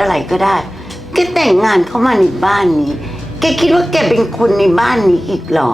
อะไรก็ได้ แกแต่งงานเข้ามาในบ้านนี้ แกคิดว่าแกเป็นคนในบ้านนี้อีกเหรอ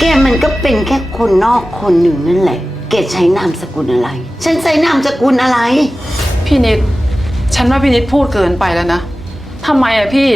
แกมันก็เป็นแค่คนนอกคนหนึ่งนั่นแหละ แกใช้นามสกุลอะไร ฉันใช้นามสกุลอะไร พี่นิด ฉันว่าพี่นิดพูดเกินไปแล้วนะทำไมอะพี่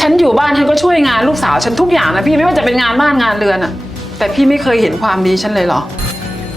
ฉันอยู่บ้านฉันก็ช่วยงานลูกสาวฉันทุกอย่างนะพี่ไม่ว่าจะเป็นงานบ้านงานเรือนอะแต่พี่ไม่เคยเห็นความดีฉันเลยเหรอ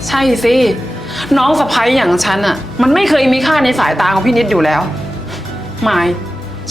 ใช่สิ น้องสะพ้ยอย่างฉันอะมันไม่เคยมีค่าในสายตาของพี่นิดอยู่แล้ว ไม้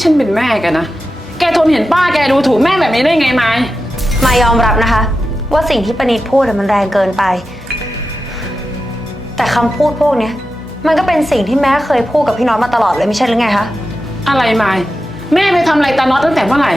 ฉันเป็นแม่แกันนะ แกทนเห็นป้าแกดูถูกแม่แบบนี้ได้ไงไม้มายอมรับนะคะ ว่าสิ่งที่ปณิดพูดอะมันแรงเกินไป แต่คำพูดพวกเนี้ยมันก็เป็นสิ่งที่แม่เคยพูดกับพี่น้องมาตลอดเลยไม่ใช่หรือไงคะ อะไรไม้แม่ไปทำอะไรตาน็อตตั้งแต่เมื่อไหร่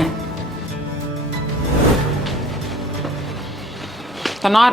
ตาน็อต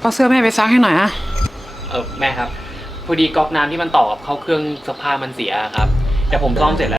เอาเสื้อแม่ไปซักให้หน่อยอะ เออแม่ครับ พอดีก๊อกน้ำที่มันต่อกับเข้าเครื่องซักผ้ามันเสียครับ เดี๋ยวผมซ่อมเสร็จแล้ว